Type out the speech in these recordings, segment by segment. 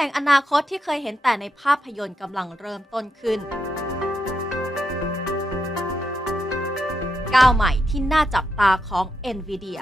ห่งอนาคตที่เคยเห็นแต่ในภาพยนตร์กำลังเริ่มต้นขึ้น ก้าวใหม่ที่น่าจับตาของ NVIDIA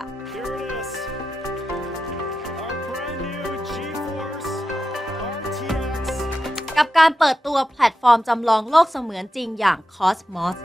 กับการเปิดตัวแพลตฟอร์มจำลองโลกเสมือนจริงอย่าง Cosmos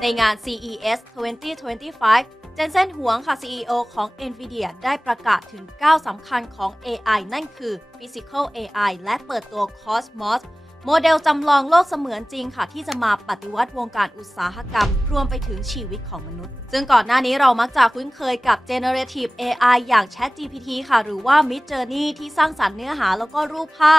ในงาน CES 2025 เจนเซนหวงค่ะ CEO ของ NVIDIA ได้ประกาศถึงก้าวสำคัญของ AI นั่นคือ Physical AI และเปิดตัว Cosmos โมเดลจำลองโลกเสมือนจริงค่ะ ที่จะมาปฏิวัติวงการอุตสาหกรรม รวมไปถึงชีวิตของมนุษย์ ซึ่งก่อนหน้านี้เรามักจะคุ้นเคยกับ Generative AI อย่าง ChatGPT ค่ะ หรือว่า Midjourney ที่สร้างสรรค์เนื้อหาแล้วก็รูปภา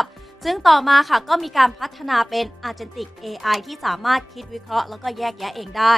พ ซึ่งต่อมาค่ะก็มีการพัฒนาเป็น Agentic AI ที่สามารถคิดวิเคราะห์ แล้วก็แยกแยะเองได้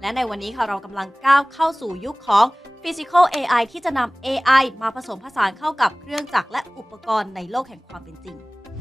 และในวันนี้ค่ะเรากำลังก้าวเข้าสู่ยุคของ Physical AI ที่จะนำ AI มาผสมผสานเข้ากับเครื่องจักรและอุปกรณ์ในโลกแห่งความเป็นจริง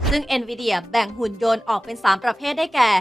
ซึ่ง NVIDIA แบ่งหุ่นยนต์ออกเป็น 3 ประเภทได้แก่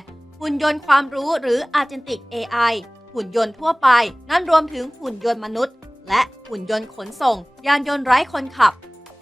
หุ่นยนต์ความรู้หรือ Agentic AI หุ่นยนต์ทั่วไป นั่นรวมถึงหุ่นยนต์มนุษย์ และหุ่นยนต์ขนส่ง ยานยนต์ไร้คนขับ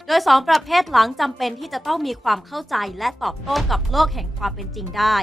โดย 2 ประเภทหลังจำเป็นที่จะต้องมีความเข้าใจและตอบโต้กับโลกแห่งความเป็นจริงได้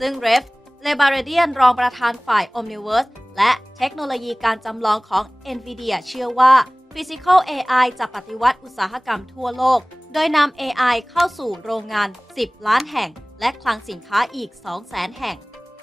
ซึ่ง Rev l e b a r a d i a n รองประธานฝ่าย Omniverse และเทคโนโลยีการจำลองของ NVIDIA เชื่อว่า Physical AI จะปฏิวัติอุตสาหกรรมทั่วโลก โดยนำ AI เข้าสู่โรงงาน 10 ล้านแห่ง และคลังสินค้าอีก 200,000 แห่ง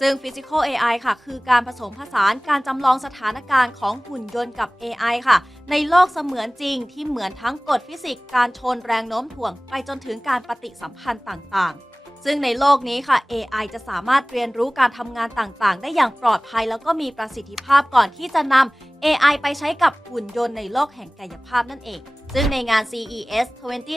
ซึ่ง Physical AI ค่ะ คือการผสมผสานการจำลองสถานการณ์ของหุ่นยนต์กับ AI ค่ะ ในโลกเสมือนจริงที่เหมือนทั้งกฎฟิสิกส์การชนแรงโน้มถ่วง ไปจนถึงการปฏิสัมพันธ์ต่างๆ ซึ่งในโลกนี้ค่ะ AI จะสามารถเรียนรู้การทำงานต่างๆ ได้อย่างปลอดภัย แล้วก็มีประสิทธิภาพก่อนที่จะนำ AI ไปใช้กับหุ่นยนต์ในโลกแห่งกายภาพนั่นเอง ซึ่งในงาน CES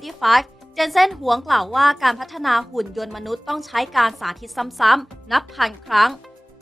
2025เจนเซนหวงกล่าวว่าการพัฒนาหุ่นยนต์มนุษย์ต้องใช้การสาธิตซ้ำๆ นับพันครั้ง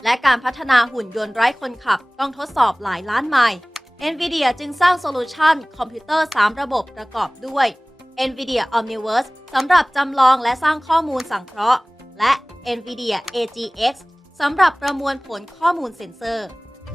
และการพัฒนาหุ่นยนต์ไร้คนขับ ต้องทดสอบหลายล้านไมล์ NVIDIA จึงสร้างโซลูชันคอมพิวเตอร์ 3 ระบบประกอบด้วย NVIDIA Omniverse สำหรับจำลองและสร้างข้อมูลสังเคราะห์ และ NVIDIA AGX สำหรับประมวลผลข้อมูลเซ็นเซอร์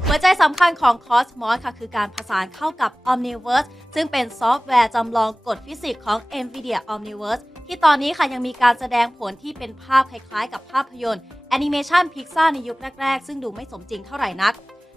หัวใจสำคัญของ Cosmos ค่ะ คือการผสานเข้ากับ Omniverse ซึ่งเป็นซอฟต์แวร์จำลองกฎฟิสิกส์ของ NVIDIA Omniverse ที่ตอนนี้ค่ะยังมีการแสดงผลที่เป็นภาพคล้ายๆ กับภาพยนตร์แอนิเมชันพิกซาในยุคแรก ๆ ซึ่งดูไม่สมจริงเท่าไหร่นัก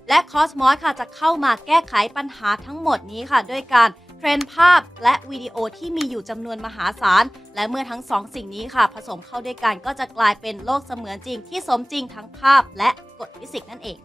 และ Cosmos ค่ะจะเข้ามาแก้ไขปัญหาทั้งหมดนี้ค่ะ ด้วยการ เทรนภาพและวิดีโอที่มีอยู่จำนวนมหาศาล และเมื่อทั้งสองสิ่งนี้ค่ะ ผสมเข้าด้วยกันก็จะกลายเป็นโลกเสมือนจริงที่สมจริงทั้งภาพและกฎฟิสิกส์นั่นเอง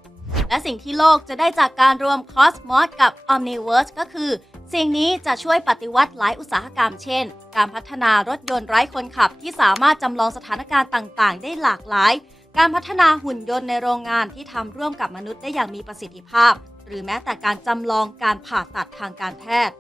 และสิ่งที่โลกจะได้จากการรวม Cosmos กับ Omniverse ก็คือ สิ่งนี้จะช่วยปฏิวัติหลายอุตสาหกรรมเช่น การพัฒนารถยนต์ไร้คนขับที่สามารถจำลองสถานการณ์ต่าง ๆ ได้หลากหลาย การพัฒนาหุ่นยนต์ในโรงงานที่ทำร่วมกับมนุษย์ได้อย่างมีประสิทธิภาพ หรือแม้แต่การจำลองการผ่าตัดทางการแพทย์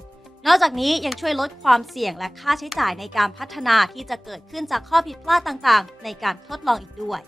นอกจากนี้ยังช่วยลดความเสี่ยงและค่าใช้จ่ายในการพัฒนาที่จะเกิดขึ้นจากข้อผิดพลาดต่างๆ ในการทดลองอีกด้วย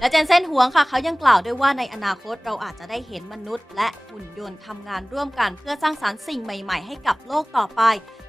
และเจนเซนหวงค่ะเขายังกล่าวด้วยว่าในอนาคตเราอาจจะได้เห็นมนุษย์ และหุ่นยนต์ทำงานร่วมกันเพื่อสร้างสารรค์สิ่งใหม่ ๆ ให้กับโลกต่อไป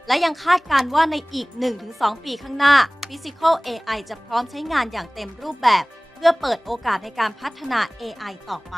และยังคาดการณ์ว่าในอีก 1-2 ปีข้างหน้า Physical AI จะพร้อมใช้งานอย่างเต็มรูปแบบ เพื่อเปิดโอกาสในการพัฒนา AI ต่อไป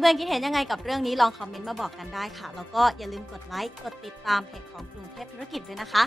เพื่อนๆคิดเห็นยังไงกับเรื่องนี้ลองคอมเมนต์มาบอกกันได้ค่ะ แล้วก็อย่าลืมกดไลค์ กดติดตามเพจของกรุงเทพธุรกิจด้วยนะคะ